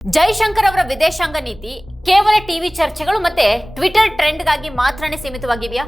ಜೈಶಂಕರ್ ಅವರ ವಿದೇಶಾಂಗ ನೀತಿ ಕೇವಲ ಟಿವಿ ಚರ್ಚೆಗಳು ಮತ್ತೆ ಟ್ವಿಟರ್ ಟ್ರೆಂಡ್ಗಾಗಿ ಮಾತ್ರನೇ ಸೀಮಿತವಾಗಿವೆಯಾ?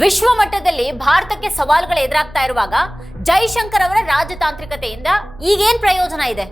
ವಿಶ್ವ ಮಟ್ಟದಲ್ಲಿ ಭಾರತಕ್ಕೆ ಸವಾಲುಗಳು ಎದುರಾಗ್ತಾ ಇರುವಾಗ ಜೈಶಂಕರ್ ಅವರ ರಾಜತಾಂತ್ರಿಕತೆಯಿಂದ ಈಗೇನ್ ಪ್ರಯೋಜನ ಇದೆ?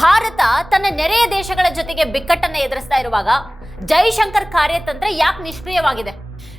ಭಾರತ ತನ್ನ ನೆರೆಯ ದೇಶಗಳ ಜೊತೆಗೆ ಬಿಕ್ಕಟ್ಟನ್ನು ಎದುರಿಸ್ತಾ ಇರುವಾಗ ಜೈಶಂಕರ್ ಕಾರ್ಯತಂತ್ರ ಯಾಕೆ ನಿಷ್ಕ್ರಿಯವಾಗಿದೆ?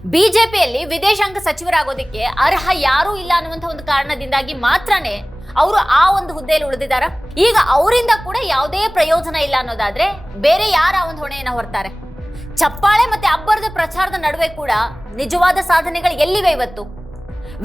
ಬಿಜೆಪಿಯಲ್ಲಿ ವಿದೇಶಾಂಗ ಸಚಿವರಾಗೋದಕ್ಕೆ ಅರ್ಹ ಯಾರೂ ಇಲ್ಲ ಅನ್ನುವಂಥ ಒಂದು ಕಾರಣದಿಂದಾಗಿ ಮಾತ್ರನೇ ಅವರು ಆ ಒಂದು ಹುದ್ದೆಯಲ್ಲಿ ಉಳಿದಿದ್ದಾರ. ಈಗ ಅವರಿಂದ ಕೂಡ ಯಾವುದೇ ಪ್ರಯೋಜನ ಇಲ್ಲ ಅನ್ನೋದಾದ್ರೆ ಬೇರೆ ಯಾರ ಆ ಒಂದು ಹೊಣೆಯನ್ನು ಹೊರ್ತಾರೆ? ಚಪ್ಪಾಳೆ ಮತ್ತೆ ಅಬ್ಬರದ ಪ್ರಚಾರದ ನಡುವೆ ಕೂಡ ನಿಜವಾದ ಸಾಧನೆಗಳು ಎಲ್ಲಿವೆ ಇವತ್ತು?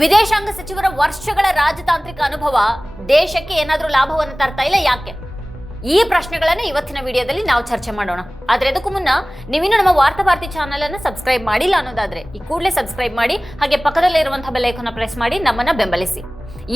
ವಿದೇಶಾಂಗ ಸಚಿವರ ವರ್ಷಗಳ ರಾಜತಾಂತ್ರಿಕ ಅನುಭವ ದೇಶಕ್ಕೆ ಏನಾದರೂ ಲಾಭವನ್ನು ತರ್ತಾ ಇಲ್ಲ ಯಾಕೆ? ಈ ಪ್ರಶ್ನೆಗಳನ್ನು ಇವತ್ತಿನ ವಿಡಿಯೋದಲ್ಲಿ ನಾವು ಚರ್ಚೆ ಮಾಡೋಣ. ಆದ್ರೆ ಅದಕ್ಕೂ ಮುನ್ನ ನೀವಿನ್ನು ನಮ್ಮ ವಾರ್ತಾ ಭಾರತಿ ಚಾನಲ್ ಅನ್ನು ಸಬ್ಸ್ಕ್ರೈಬ್ ಮಾಡಿಲ್ಲ ಅನ್ನೋದಾದ್ರೆ ಈ ಕೂಡಲೇ ಸಬ್ಸ್ಕ್ರೈಬ್ ಮಾಡಿ, ಹಾಗೆ ಪಕ್ಕದಲ್ಲೇ ಇರುವಂತಹ ಪ್ರೆಸ್ ಮಾಡಿ ನಮ್ಮನ್ನ ಬೆಂಬಲಿಸಿ.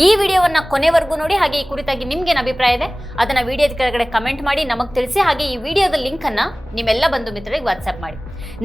ಈ ವಿಡಿಯೋವನ್ನು ಕೊನೆವರೆಗೂ ನೋಡಿ, ಹಾಗೆ ಈ ಕುರಿತಾಗಿ ನಿಮ್ಗೇನು ಅಭಿಪ್ರಾಯ ಇದೆ, ಅದನ್ನು ವಿಡಿಯೋದ ಕೆಳಗಡೆ ಕಮೆಂಟ್ ಮಾಡಿ, ನಮಗೆ ತಿಳಿಸಿ, ಹಾಗೆ ಈ ವಿಡಿಯೋದ ಲಿಂಕನ್ನು ನಿಮ್ಮೆಲ್ಲ ಬಂಧು ಮಿತ್ರರಿಗೆ ವಾಟ್ಸಪ್ ಮಾಡಿ.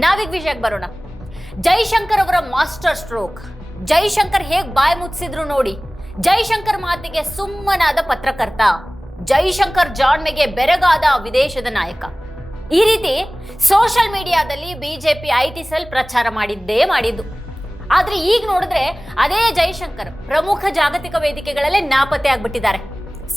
ನಾವೀಗ ವಿಷಯಕ್ಕೆ ಬರೋಣ. ಜೈಶಂಕರ್ ಅವರ ಮಾಸ್ಟರ್ ಸ್ಟ್ರೋಕ್ ಜೈಶಂಕರ್ ಹೇಗೆ ಬಾಯಿ ಮುಚ್ಚಿದ್ರು ನೋಡಿ. ಜೈಶಂಕರ್ ಮಾತಿಗೆ ಸುಮ್ಮನಾದ ಪತ್ರಕರ್ತ. ಜೈಶಂಕರ್ ಜಾಣ್ಮೆಗೆ ಬೆರಗಾದ ವಿದೇಶದ ನಾಯಕ. ಈ ರೀತಿ ಸೋಷಿಯಲ್ ಮೀಡಿಯಾದಲ್ಲಿ ಬಿಜೆಪಿ ಐಟಿ ಸೆಲ್ ಪ್ರಚಾರ ಮಾಡಿದ್ದೇ ಮಾಡಿದ್ದು. ಆದ್ರೆ ಈಗ ನೋಡಿದ್ರೆ ಅದೇ ಜೈಶಂಕರ್ ಪ್ರಮುಖ ಜಾಗತಿಕ ವೇದಿಕೆಗಳಲ್ಲೇ ನಾಪತ್ತೆ ಆಗ್ಬಿಟ್ಟಿದ್ದಾರೆ.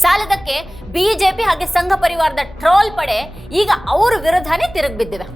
ಸಾಲದಕ್ಕೆ ಬಿಜೆಪಿ ಹಾಗೆ ಸಂಘ ಪರಿವಾರದ ಟ್ರೋಲ್ ಪಡೆ ಈಗ ಅವ್ರ ವಿರುದ್ಧನೇ ತಿರುಗ್ಬಿದ್ದಿವೆ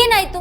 ಏನಾಯ್ತು?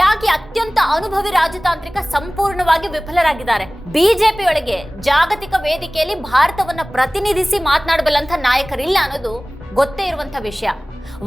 ಯಾಕೆ ಅತ್ಯಂತ ಅನುಭವಿ ರಾಜತಾಂತ್ರಿಕ ಸಂಪೂರ್ಣವಾಗಿ ವಿಫಲರಾಗಿದ್ದಾರೆ? ಬಿಜೆಪಿ ಒಳಗೆ ಜಾಗತಿಕ ವೇದಿಕೆಯಲ್ಲಿ ಭಾರತವನ್ನ ಪ್ರತಿನಿಧಿಸಿ ಮಾತನಾಡಬಲ್ಲಂತ ನಾಯಕರಿಲ್ಲ ಅನ್ನೋದು ಗೊತ್ತೇ ಇರುವಂತ ವಿಷಯ.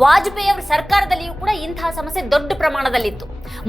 ವಾಜಪೇಯಿ ಅವರ ಸರ್ಕಾರದಲ್ಲಿಯೂ ಕೂಡ ಇಂತಹ ಸಮಸ್ಯೆ ದೊಡ್ಡ ಪ್ರಮಾಣದಲ್ಲಿತ್ತು.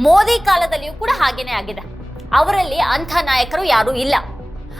ಮೋದಿ ಕಾಲದಲ್ಲಿಯೂ ಕೂಡ ಹಾಗೇನೆ ಆಗಿದೆ. ಅವರಲ್ಲಿ ಅಂಥ ನಾಯಕರು ಯಾರೂ ಇಲ್ಲ.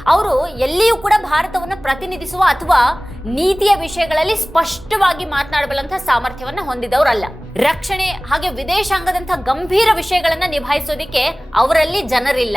ಅವರು ಎಲ್ಲಿಯೂ ಕೂಡ ಭಾರತವನ್ನು ಪ್ರತಿನಿಧಿಸುವ ಅಥವಾ ನೀತಿಯ ವಿಷಯಗಳಲ್ಲಿ ಸ್ಪಷ್ಟವಾಗಿ ಮಾತನಾಡಬಲ್ಲಂತ ಸಾಮರ್ಥ್ಯವನ್ನು ಹೊಂದಿದವರಲ್ಲ. ರಕ್ಷಣೆ ಹಾಗೆ ವಿದೇಶಾಂಗದಂಥ ಗಂಭೀರ ವಿಷಯಗಳನ್ನ ನಿಭಾಯಿಸೋದಿಕ್ಕೆ ಅವರಲ್ಲಿ ಜನರಿಲ್ಲ.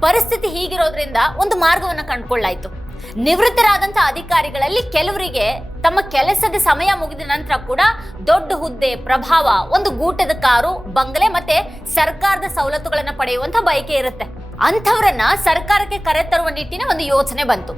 ಪರಿಸ್ಥಿತಿ ಹೀಗಿರೋದ್ರಿಂದ ಒಂದು ಮಾರ್ಗವನ್ನು ಕಂಡುಕೊಳ್ಳಾಯ್ತು. ನಿವೃತ್ತರಾದಂಥ ಅಧಿಕಾರಿಗಳಲ್ಲಿ ಕೆಲವರಿಗೆ ತಮ್ಮ ಕೆಲಸದ ಸಮಯ ಮುಗಿದ ನಂತರ ಕೂಡ ದೊಡ್ಡ ಹುದ್ದೆ, ಪ್ರಭಾವ, ಒಂದು ಗೂಟದ ಕಾರು, ಬಂಗಲೆ ಮತ್ತೆ ಸರ್ಕಾರದ ಸವಲತ್ತುಗಳನ್ನ ಪಡೆಯುವಂತ ಬಯಕೆ ಇರುತ್ತೆ. ಅಂಥವರನ್ನ ಸರ್ಕಾರಕ್ಕೆ ಕರೆತರುವ ನಿಟ್ಟಿನ ಒಂದು ಯೋಚನೆ ಬಂತು.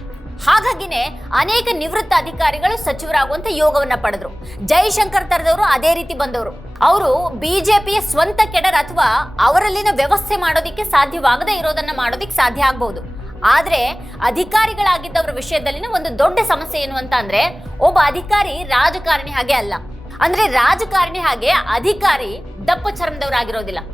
ಹಾಗಾಗಿನೇ ಅನೇಕ ನಿವೃತ್ತ ಅಧಿಕಾರಿಗಳು ಸಚಿವರಾಗುವಂತ ಯೋಗವನ್ನ ಪಡೆದ್ರು. ಜೈಶಂಕರ್ ತರದವರು ಅದೇ ರೀತಿ ಬಂದವರು. ಅವರು ಬಿಜೆಪಿಯ ಸ್ವಂತ ಕೆಡರ್ ಅಥವಾ ಅವರಲ್ಲಿನ ವ್ಯವಸ್ಥೆ ಮಾಡೋದಿಕ್ಕೆ ಸಾಧ್ಯವಾಗದೇ ಇರೋದನ್ನ ಮಾಡೋದಿಕ್ಕೆ ಸಾಧ್ಯ ಆಗ್ಬಹುದು ಆದ್ರೆ ಅಧಿಕಾರಿಗಳಾಗಿದ್ದವರ ವಿಷಯದಲ್ಲಿನ ಒಂದು ದೊಡ್ಡ ಸಮಸ್ಯೆ ಏನು ಅಂತ ಅಂದ್ರೆ ಒಬ್ಬ ಅಧಿಕಾರಿ ರಾಜಕಾರಣಿ ಹಾಗೆ ಅಲ್ಲ. ಅಂದ್ರೆ ರಾಜಕಾರಣಿ ಹಾಗೆ ಅಧಿಕಾರಿ ದಪ್ಪ ಚರ್ಮದವರಾಗಿರೋದಿಲ್ಲ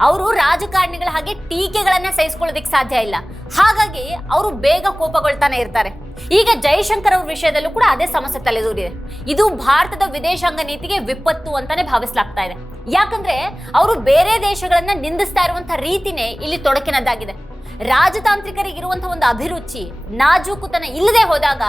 ಅವರು ರಾಜಕಾರಣಿಗಳ ಹಾಗೆ ಟೀಕೆಗಳನ್ನ ಸಹಿಸ್ಕೊಳ್ಳೋದಕ್ಕೆ ಸಾಧ್ಯ ಇಲ್ಲ. ಹಾಗಾಗಿ ಅವರು ಬೇಗ ಕೋಪಗೊಳ್ತಾನೆ ಇರ್ತಾರೆ. ಈಗ ಜೈಶಂಕರ್ ಅವ್ರ ವಿಷಯದಲ್ಲೂ ಕೂಡ ಅದೇ ಸಮಸ್ಯೆ ತಲೆದೂರಿದೆ. ಇದು ಭಾರತದ ವಿದೇಶಾಂಗ ನೀತಿಗೆ ವಿಪತ್ತು ಅಂತಾನೆ ಭಾವಿಸಲಾಗ್ತಾ ಇದೆ. ಯಾಕಂದ್ರೆ ಅವರು ಬೇರೆ ದೇಶಗಳನ್ನ ನಿಂದಿಸ್ತಾ ಇರುವಂತಹ ರೀತಿನೇ ಇಲ್ಲಿ ತೊಡಕಿನದ್ದಾಗಿದೆ. ರಾಜತಾಂತ್ರಿಕರಿಗಿರುವಂತಹ ಒಂದು ಅಭಿರುಚಿ, ನಾಜೂಕುತನ ಇಲ್ಲದೆ ಹೋದಾಗ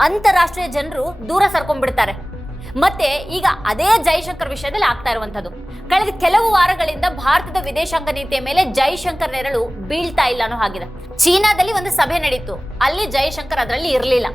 ಅಂತಾರಾಷ್ಟ್ರೀಯ ಜನರು ದೂರ ಸರ್ಕೊಂಡ್ಬಿಡ್ತಾರೆ. ಮತ್ತೆ ಈಗ ಅದೇ ಜೈಶಂಕರ್ ವಿಷಯದಲ್ಲಿ ಆಗ್ತಾ ಇರುವಂಥದ್ದು. ಕಳೆದ ಕೆಲವು ವಾರಗಳಿಂದ ಭಾರತದ ವಿದೇಶಾಂಗ ನೀತಿಯ ಮೇಲೆ ಜೈಶಂಕರ್ ನೆರಳು ಬೀಳ್ತಾ ಇಲ್ಲ ಅನ್ನೋ ಹಾಗಿದೆ. ಚೀನಾದಲ್ಲಿ ಒಂದು ಸಭೆ ನಡೀತು. ಅಲ್ಲಿ ಜೈಶಂಕರ್ ಅದರಲ್ಲಿ ಇರಲಿಲ್ಲ.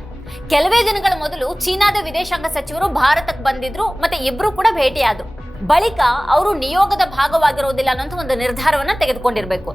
ಕೆಲವೇ ದಿನಗಳ ಮೊದಲು ಚೀನಾದ ವಿದೇಶಾಂಗ ಸಚಿವರು ಭಾರತಕ್ಕೆ ಬಂದಿದ್ರು, ಮತ್ತೆ ಇಬ್ರು ಕೂಡ ಭೇಟಿಯಾದ್ರು. ಬಳಿಕ ಅವರು ನಿಯೋಗದ ಭಾಗವಾಗಿರೋದಿಲ್ಲ ಅನ್ನೋಂಥ ಒಂದು ನಿರ್ಧಾರವನ್ನ ತೆಗೆದುಕೊಂಡಿರಬೇಕು.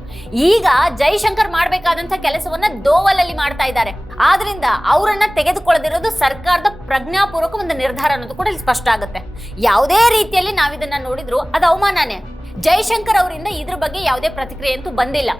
ಈಗ ಜೈಶಂಕರ್ ಮಾಡಬೇಕಾದಂಥ ಕೆಲಸವನ್ನ ದೋವಲಲ್ಲಿ ಮಾಡ್ತಾ ಇದ್ದಾರೆ. ಆದ್ರಿಂದ ಅವರನ್ನ ತೆಗೆದುಕೊಳ್ಳದಿರೋದು ಸರ್ಕಾರದ ಪ್ರಜ್ಞಾಪೂರ್ವಕ ಒಂದು ನಿರ್ಧಾರ ಅನ್ನೋದು ಕೂಡ ಇಲ್ಲಿ ಸ್ಪಷ್ಟ ಆಗುತ್ತೆ. ಯಾವುದೇ ರೀತಿಯಲ್ಲಿ ನಾವಿದನ್ನ ನೋಡಿದ್ರು ಅದು ಅವಮಾನನೇ. ಜೈಶಂಕರ್ ಅವರಿಂದ ಇದ್ರ ಬಗ್ಗೆ ಯಾವುದೇ ಪ್ರತಿಕ್ರಿಯೆ ಅಂತೂ ಬಂದಿಲ್ಲ.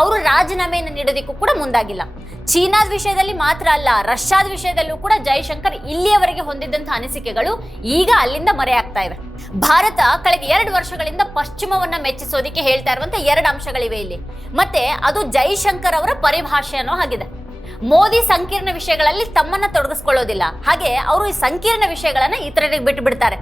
ಅವರು ರಾಜೀನಾಮೆಯನ್ನು ನೀಡೋದಕ್ಕೂ ಕೂಡ ಮುಂದಾಗಿಲ್ಲ. ಚೀನಾದ ವಿಷಯದಲ್ಲಿ ಮಾತ್ರ ಅಲ್ಲ, ರಷ್ಯಾದ ವಿಷಯದಲ್ಲೂ ಕೂಡ ಜೈಶಂಕರ್ ಇಲ್ಲಿಯವರೆಗೆ ಹೊಂದಿದ್ದಂತಹ ಅನಿಸಿಕೆಗಳು ಈಗ ಅಲ್ಲಿಂದ ಮರೆಯಾಗ್ತಾ ಇವೆ. ಭಾರತ ಕಳೆದ ಎರಡು ವರ್ಷಗಳಿಂದ ಪಶ್ಚಿಮವನ್ನ ಮೆಚ್ಚಿಸೋದಿಕ್ಕೆ ಹೇಳ್ತಾ ಇರುವಂತ ಎರಡು ಅಂಶಗಳಿವೆ ಇಲ್ಲಿ. ಮತ್ತೆ ಅದು ಜೈಶಂಕರ್ ಅವರ ಪರಿಭಾಷೆ ಅನ್ನೋ ಹಾಗಿದೆ. ಮೋದಿ ಸಂಕೀರ್ಣ ವಿಷಯಗಳಲ್ಲಿ ತಮ್ಮನ್ನ ತೊಡಗಿಸ್ಕೊಳ್ಳೋದಿಲ್ಲ. ಹಾಗೆ ಅವರು ಈ ಸಂಕೀರ್ಣ ವಿಷಯಗಳನ್ನ ಇತರರಿಗೆ ಬಿಟ್ಟು ಬಿಡ್ತಾರೆ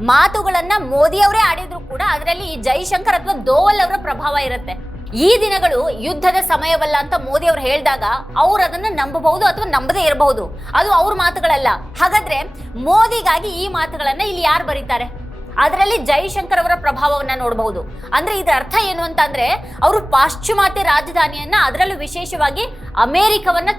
ಮಾತುಗಳನ್ನ ಮೋದಿ ಅವರೇ ಆಡಿದ್ರು ಕೂಡ ಅದರಲ್ಲಿ ಈ ಜೈಶಂಕರ್ ಅಥವಾ ದೋವಲ್ ಅವರ ಪ್ರಭಾವ ಇರುತ್ತೆ. ಈ ದಿನಗಳು ಯುದ್ಧದ ಸಮಯವಲ್ಲ ಅಂತ ಮೋದಿ ಅವರು ಹೇಳಿದಾಗ ಅವ್ರು ಅದನ್ನ ನಂಬಬಹುದು ಅಥವಾ ನಂಬದೇ ಇರಬಹುದು. ಅದು ಅವ್ರ ಮಾತುಗಳಲ್ಲ. ಹಾಗಾದ್ರೆ ಮೋದಿಗಾಗಿ ಈ ಮಾತುಗಳನ್ನ ಇಲ್ಲಿ ಯಾರು ಬರೀತಾರೆ? ಅದರಲ್ಲಿ ಜೈಶಂಕರ್ ಅವರ ಪ್ರಭಾವವನ್ನ ನೋಡಬಹುದು. ಅಂದ್ರೆ ಇದರ ಅರ್ಥ ಏನು ಅಂತ ಅಂದ್ರೆ ಅವರು ಪಾಶ್ಚಿಮಾತ್ಯ ರಾಜಧಾನಿಯನ್ನ ಅದರಲ್ಲೂ ವಿಶೇಷವಾಗಿ ಅಮೆರಿಕವನ್ನ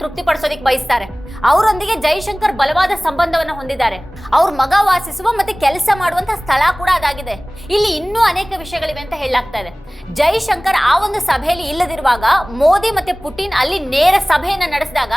ತೃಪ್ತಿಪಡಿಸೋದಿಕ್ ಬಯಸ್ತಾರೆ. ಅವರೊಂದಿಗೆ ಜೈಶಂಕರ್ ಬಲವಾದ ಸಂಬಂಧವನ್ನ ಹೊಂದಿದ್ದಾರೆ. ಅವ್ರ ಮಗ ವಾಸಿಸುವ ಮತ್ತೆ ಕೆಲಸ ಮಾಡುವಂತ ಸ್ಥಳ ಕೂಡ ಅದಾಗಿದೆ. ಇಲ್ಲಿ ಇನ್ನೂ ಅನೇಕ ವಿಷಯಗಳಿವೆ ಅಂತ ಹೇಳಲಾಗ್ತಾ ಇದೆ. ಜೈಶಂಕರ್ ಆ ಒಂದು ಸಭೆಯಲ್ಲಿ ಇಲ್ಲದಿರುವಾಗ ಮೋದಿ ಮತ್ತೆ ಪುಟಿನ್ ಅಲ್ಲಿ ನೇರ ಸಭೆಯನ್ನ ನಡೆಸಿದಾಗ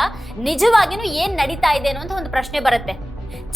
ನಿಜವಾಗಿನೂ ಏನ್ ನಡೀತಾ ಇದೆ ಅನ್ನುವಂತ ಒಂದು ಪ್ರಶ್ನೆ ಬರುತ್ತೆ.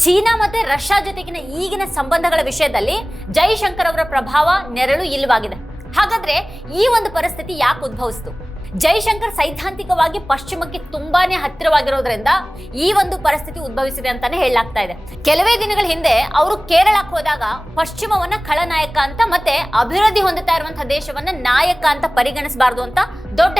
ಚೀನಾ ಮತ್ತೆ ರಷ್ಯಾ ಜೊತೆಗಿನ ಈಗಿನ ಸಂಬಂಧಗಳ ವಿಷಯದಲ್ಲಿ ಜೈಶಂಕರ್ ಅವರ ಪ್ರಭಾವ ನೆರಳು ಇಲ್ಲವಾಗಿದೆ. ಹಾಗಾದ್ರೆ ಈ ಒಂದು ಪರಿಸ್ಥಿತಿ ಯಾಕೆ ಉದ್ಭವಿಸ್ತು? ಜೈಶಂಕರ್ ಸೈದ್ಧಾಂತಿಕವಾಗಿ ಪಶ್ಚಿಮಕ್ಕೆ ತುಂಬಾನೇ ಹತ್ತಿರವಾಗಿರೋದ್ರಿಂದ ಈ ಒಂದು ಪರಿಸ್ಥಿತಿ ಉದ್ಭವಿಸಿದೆ ಅಂತಾನೆ ಹೇಳಲಾಗ್ತಾ ಇದೆ. ಕೆಲವೇ ದಿನಗಳ ಹಿಂದೆ ಅವರು ಕೇರಳಕ್ಕೆ ಹೋದಾಗ ಪಶ್ಚಿಮವನ್ನ ಖಳನಾಯಕ ಅಂತ ಮತ್ತೆ ಅಭಿವೃದ್ಧಿ ಹೊಂದುತ್ತಾ ಇರುವಂತಹ ದೇಶವನ್ನ ನಾಯಕ ಅಂತ ಪರಿಗಣಿಸಬಾರದು ಅಂತ ದೊಡ್ಡ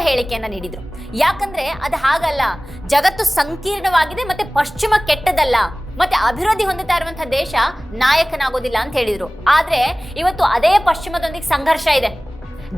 ಹೇಳಿಕೆಯನ್ನ ನೀಡಿದ್ರು. ಯಾಕಂದ್ರೆ ಅದು ಹಾಗಲ್ಲ. ಜಗತ್ತು ಸಂಕೀರ್ಣವಾಗಿದೆ ಮತ್ತೆ ಪಶ್ಚಿಮ ಕೆಟ್ಟದಲ್ಲ. ಮತ್ತೆ ಅಭಿವೃದ್ಧಿ ಹೊಂದುತ್ತಾ ಇರುವಂತಹ ದೇಶ ನಾಯಕನಾಗೋದಿಲ್ಲ ಅಂತ ಹೇಳಿದ್ರು. ಆದ್ರೆ ಇವತ್ತು ಅದೇ ಪಶ್ಚಿಮದೊಂದಿಗೆ ಸಂಘರ್ಷ ಇದೆ.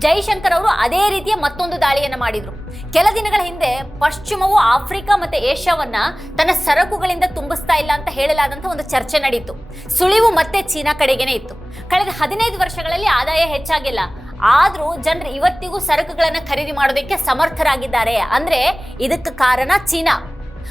ಜೈಶಂಕರ್ ಅವರು ಅದೇ ರೀತಿಯ ಮತ್ತೊಂದು ದಾಳಿಯನ್ನು ಮಾಡಿದ್ರು. ಕೆಲ ದಿನಗಳ ಹಿಂದೆ ಪಶ್ಚಿಮವು ಆಫ್ರಿಕಾ ಮತ್ತೆ ಏಷ್ಯಾವನ್ನ ತನ್ನ ಸರಕುಗಳಿಂದ ತುಂಬಿಸ್ತಾ ಇಲ್ಲ ಅಂತ ಹೇಳಲಾದಂತ ಒಂದು ಚರ್ಚೆ ನಡೆಯಿತು ಸುಳಿವು ಮತ್ತೆ ಚೀನಾ ಕಡೆಗೇನೆ ಇತ್ತು. ಕಳೆದ ಹದಿನೈದು ವರ್ಷಗಳಲ್ಲಿ ಆದಾಯ ಹೆಚ್ಚಾಗಿಲ್ಲ. ಆದರೂ ಜನರು ಇವತ್ತಿಗೂ ಸರಕುಗಳನ್ನು ಖರೀದಿ ಮಾಡೋದಕ್ಕೆ ಸಮರ್ಥರಾಗಿದ್ದಾರೆ. ಅಂದ್ರೆ ಇದಕ್ಕೆ ಕಾರಣ ಚೀನಾ.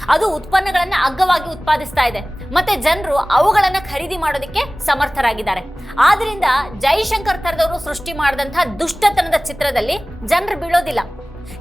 ಅದು ಉತ್ಪನ್ನಗಳನ್ನು ಅಗ್ಗವಾಗಿ ಉತ್ಪಾದಿಸ್ತಾ ಇದೆ. ಮತ್ತೆ ಜನರು ಅವುಗಳನ್ನ ಖರೀದಿ ಮಾಡೋದಕ್ಕೆ ಸಮರ್ಥರಾಗಿದ್ದಾರೆ. ಆದ್ರಿಂದ ಜೈಶಂಕರ್ ತರದವರು ಸೃಷ್ಟಿ ಮಾಡಿದಂತಹ ದುಷ್ಟತನದ ಚಿತ್ರದಲ್ಲಿ ಜನರು ಬೀಳೋದಿಲ್ಲ.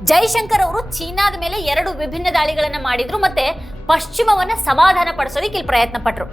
ಜೈಶಂಕರ್ ಅವರು ಚೀನಾದ ಮೇಲೆ ಎರಡು ವಿಭಿನ್ನ ದಾಳಿಗಳನ್ನ ಮಾಡಿದ್ರು ಮತ್ತೆ ಪಶ್ಚಿಮವನ್ನ ಸಮಾಧಾನ ಪಡಿಸೋದಕ್ಕೆ ಇಲ್ಲಿ ಪ್ರಯತ್ನ ಪಟ್ರು.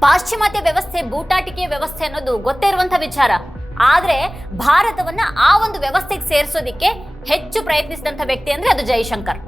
ಪಾಶ್ಚಿಮಾತ್ಯ ವ್ಯವಸ್ಥೆ ಬೂಟಾಟಿಕೆಯ ವ್ಯವಸ್ಥೆ ಅನ್ನೋದು ಗೊತ್ತೇ ವಿಚಾರ. ಆದ್ರೆ ಭಾರತವನ್ನ ಆ ಒಂದು ವ್ಯವಸ್ಥೆಗೆ ಸೇರಿಸೋದಿಕ್ಕೆ ಹೆಚ್ಚು ಪ್ರಯತ್ನಿಸಿದಂತ ವ್ಯಕ್ತಿ ಅಂದ್ರೆ ಅದು ಜೈಶಂಕರ್.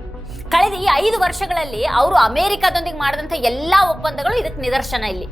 ಕಳೆದ ಈ ಐದು ವರ್ಷಗಳಲ್ಲಿ ಅವರು ಅಮೆರಿಕದೊಂದಿಗೆ ಮಾಡಿದಂಥ ಎಲ್ಲ ಒಪ್ಪಂದಗಳು ಇದಕ್ಕೆ ನಿದರ್ಶನ ಇಲ್ಲಿ.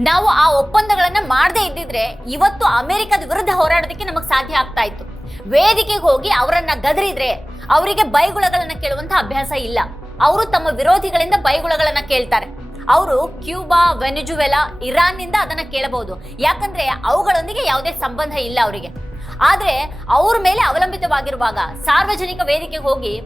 ನಾವು ಆ ಒಪ್ಪಂದಗಳನ್ನ ಮಾಡದೇ ಇದ್ದಿದ್ರೆ ಇವತ್ತು ಅಮೆರಿಕದ ವಿರುದ್ಧ ಹೋರಾಡೋದಕ್ಕೆ ನಮಗೆ ಸಾಧ್ಯ ಆಗ್ತಾ ಇತ್ತು. ವೇದಿಕೆಗೆ ಹೋಗಿ ಅವರನ್ನ ಗದರಿದ್ರೆ ಅವರಿಗೆ ಬೈಗುಳಗಳನ್ನ ಕೇಳುವಂತ ಅಭ್ಯಾಸ ಇಲ್ಲ. ಅವರು ತಮ್ಮ ವಿರೋಧಿಗಳಿಂದ ಬೈಗುಳಗಳನ್ನ ಕೇಳ್ತಾರೆ. ಅವರು ಕ್ಯೂಬಾ, ವೆನಿಜುವೆಲಾ, ಇರಾನ್ನಿಂದ ಅದನ್ನ ಕೇಳಬಹುದು. ಯಾಕಂದ್ರೆ ಅವುಗಳೊಂದಿಗೆ ಯಾವುದೇ ಸಂಬಂಧ ಇಲ್ಲ ಅವರಿಗೆ. ಆದ್ರೆ ಅವ್ರ ಮೇಲೆ ಅವಲಂಬಿತವಾಗಿರುವಾಗ ಸಾರ್ವಜನಿಕ ವೇದಿಕೆಗೆ ಹೋಗಿ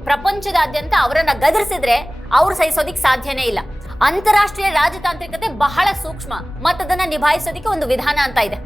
ಪ್ರಪಂಚದಾದ್ಯಂತ ಅವರನ್ನ ಗದರಿಸಿದ್ರೆ ಅವ್ರು ಸಹಿಸೋದಿಕ್ ಸಾಧ್ಯನೇ ಇಲ್ಲ. ಅಂತಾರಾಷ್ಟ್ರೀಯ ರಾಜತಾಂತ್ರಿಕತೆ ಬಹಳ ಸೂಕ್ಷ್ಮ ಮತ್ತದನ್ನ ನಿಭಾಯಿಸೋದಿಕ್ಕೆ ಒಂದು ವಿಧಾನ ಅಂತ ಇದೆ.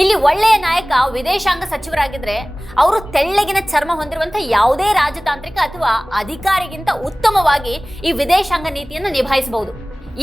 ಇಲ್ಲಿ ಒಳ್ಳೆಯ ನಾಯಕ, ವಿದೇಶಾಂಗ ಸಚಿವರಾಗಿದ್ರೆ ಅವರು ತೆಳ್ಳಗಿನ ಚರ್ಮ ಹೊಂದಿರುವಂತಹ ಯಾವುದೇ ರಾಜತಾಂತ್ರಿಕ ಅಥವಾ ಅಧಿಕಾರಿಗಿಂತ ಉತ್ತಮವಾಗಿ ಈ ವಿದೇಶಾಂಗ ನೀತಿಯನ್ನು ನಿಭಾಯಿಸಬಹುದು.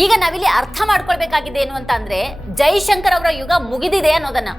ಈಗ ನಾವಿಲ್ಲಿ ಅರ್ಥ ಮಾಡ್ಕೊಳ್ಬೇಕಾಗಿದೆ ಏನು ಅಂತ ಅಂದ್ರೆ ಜೈಶಂಕರ್ ಅವರ ಯುಗ ಮುಗಿದಿದೆ ಅನ್ನೋದನ್ನ.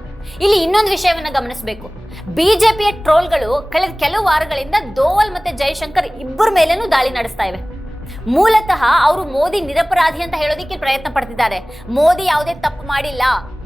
ಇಲ್ಲಿ ಇನ್ನೊಂದು ವಿಷಯವನ್ನ ಗಮನಿಸಬೇಕು. ಬಿಜೆಪಿಯ ಟ್ರೋಲ್ಗಳು ಕಳೆದ ಕೆಲವು ವಾರಗಳಿಂದ ದೋವಲ್ ಮತ್ತೆ ಜೈಶಂಕರ್ ಇಬ್ಬರ ಮೇಲೇನೂ ದಾಳಿ ನಡೆಸ್ತಾ ಇವೆ. ಮೂಲತಃ ಅವರು ಮೋದಿ ನಿರಪರಾಧಿ ಅಂತ ಹೇಳೋದಿಕ್ಕೆ ಪ್ರಯತ್ನ ಪಡ್ತಿದ್ದಾರೆ. ಮೋದಿ ಯಾವುದೇ ತಪ್ಪು ಮಾಡಿಲ್ಲ.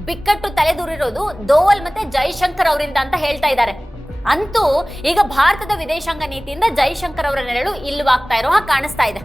ಬಿಕ್ಕಟ್ಟು ತಲೆದೂರಿರೋದು ದೋವಲ್ ಮತ್ತೆ ಜೈಶಂಕರ್ ಅವರಿಂದ ಅಂತ ಹೇಳ್ತಾ ಇದ್ದಾರೆ. ಅಂತೂ ಈಗ ಭಾರತದ ವಿದೇಶಾಂಗ ನೀತಿಯಿಂದ ಜೈಶಂಕರ್ ಅವರ ನೆರಳು ಇಲ್ಲವಾಗ್ತಾ ಇರೋ ಹಾಗೆ ಕಾಣಿಸ್ತಾ ಇದೆ.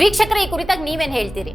ವೀಕ್ಷಕರ, ಈ ಕುರಿತಾಗಿ ನೀವೇನ್ ಹೇಳ್ತೀರಿ?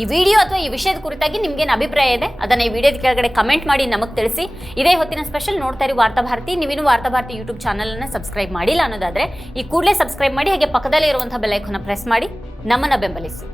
ಈ ವಿಡಿಯೋ ಅಥವಾ ಈ ವಿಷಯದ ಕುರಿತಾಗಿ ನಿಮ್ಗೇನು ಅಭಿಪ್ರಾಯ ಇದೆ, ಅದನ್ನ ಈ ವಿಡಿಯೋದ ಕೆಳಗಡೆ ಕಮೆಂಟ್ ಮಾಡಿ ನಮಗೆ ತಿಳಿಸಿ. ಇದೇ ಹೊತ್ತಿನ ಸ್ಪೆಷಲ್ ನೋಡ್ತಾ ಇರಿ ವಾರ್ತಾ ಭಾರತಿ. ವಾರ್ತಾಭಾರತಿ ವಾರ್ತಾ ಭಾರತಿ ಯೂಟ್ಯೂಬ್ ಚಾನಲ್ ಅನ್ನ ಸಬ್ಸ್ಕ್ರೈಬ್ ಮಾಡಿಲ್ಲ ಅನ್ನೋದಾದ್ರೆ, ಈ ಕೂಡಲೇ ಸಬ್ಸ್ಕ್ರೈಬ್ ಮಾಡಿ, ಹಾಗೆ ಪಕ್ಕದಲ್ಲೇ ಇರುವಂಥ ಬೆಲ್ ಐಕಾನ್ ಪ್ರೆಸ್ ಮಾಡಿ, ನಮ್ಮನ್ನು ಬೆಂಬಲಿಸಿ.